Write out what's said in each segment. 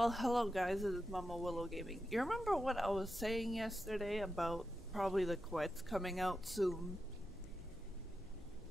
Well, hello guys, it is Mama Willow Gaming. You remember what I was saying yesterday about probably the Quetz coming out soon?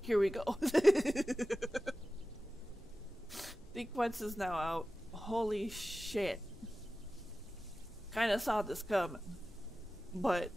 Here we go. the Quetz is now out. Holy shit. Kinda saw this coming. But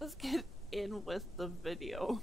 let's get in with the video.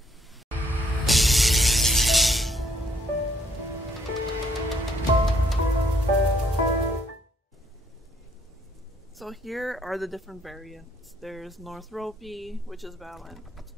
So here are the different variants. There's Northropi, which is balanced.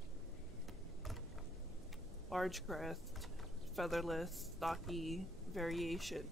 Large crest, featherless, stocky, variation,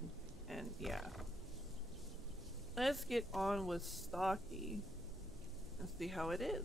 and yeah. Let's get on with stocky and see how it is.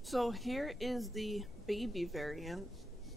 So here is the baby variant,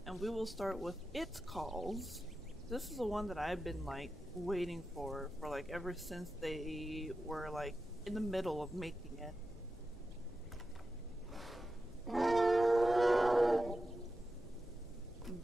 and we will start with its calls. This is the one that I've been like waiting for for like ever since they were like in the middle of making it.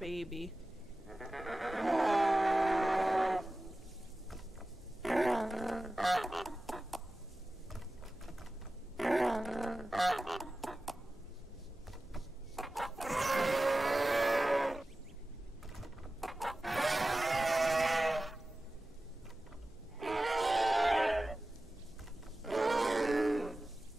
Baby.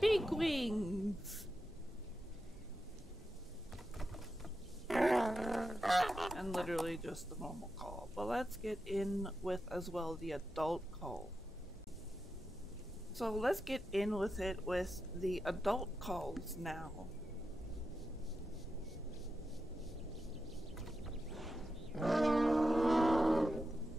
Big wings! and literally just the normal call. But let's get in with as well the adult call. So let's get in with it with the adult calls now.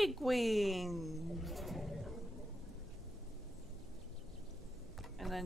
Big wings!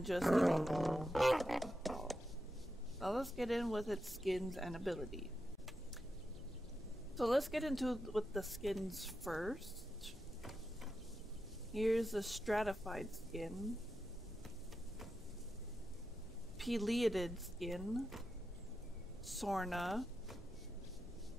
Just Now let's get in with its skins and abilities. So let's get into with the skins first. Here's the stratified skin. Pleiaded skin. Sorna.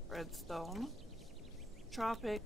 Redstone. Tropic.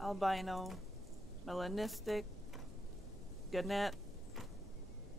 Albino. Melanistic. Gannet.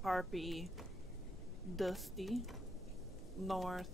Harpy. Dusty. North.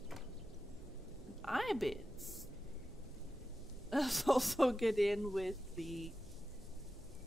Ibis. Let's also get in with the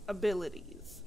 abilities.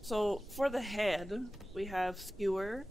So for the head, we have Skewer.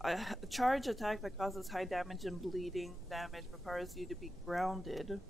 A charge attack that causes high damage and bleeding damage requires you to be grounded.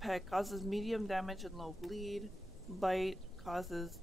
Peck causes medium damage and low bleed. Bite causes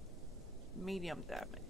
medium damage.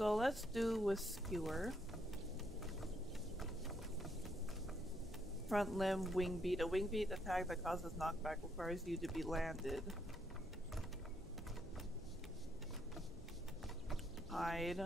So let's do with Skewer. Front limb wing beat. A wing beat attack that causes knockback requires you to be landed. Hide.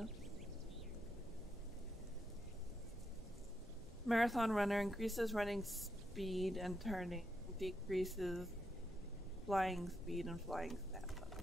Marathon runner increases running speed and turning, decreases flying speed and flying stamina.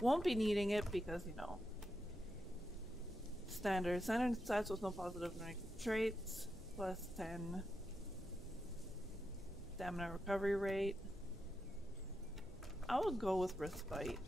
Won't be needing it because, you know, standard. Standard stats with no positive traits, plus 10 stamina recovery rate. I would go with respite.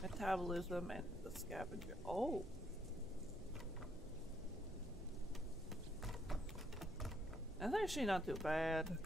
metabolism, and the scavenger. Oh. That's actually not too bad.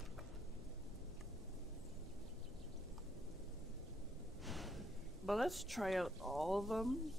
But let's try out all of them.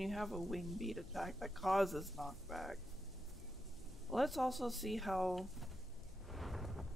You have a wing beat attack that causes knockback. Let's also see how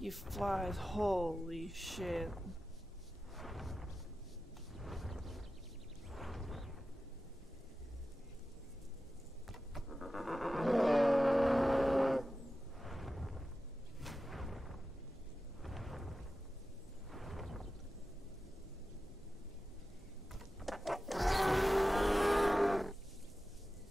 he flies. Holy shit.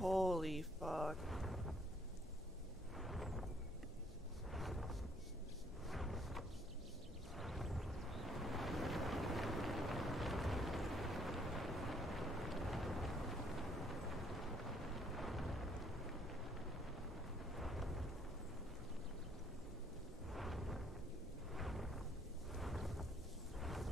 Holy fuck.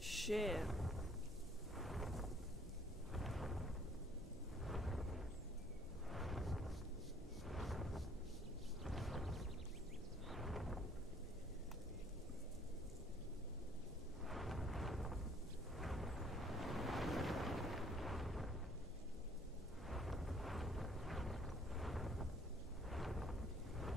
Shit.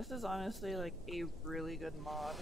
This is honestly like a really good mod.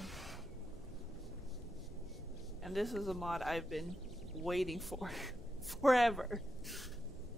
And this is a mod I've been waiting for forever.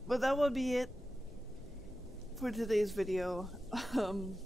But that will be it for today's video. Um,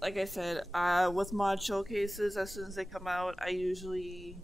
like I said, uh, with mod showcases, as soon as they come out, I usually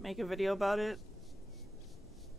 make a video about it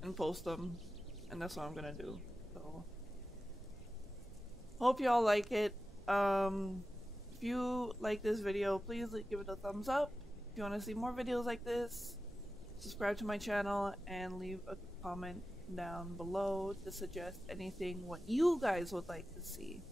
and post them. And that's what I'm gonna do. So, hope y'all like it. Um, if you like this video, please give it a thumbs up. If you want to see more videos like this, subscribe to my channel and leave a comment down below to suggest anything what you guys would like to see.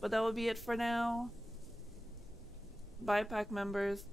But that would be it for now. Bye, pack members.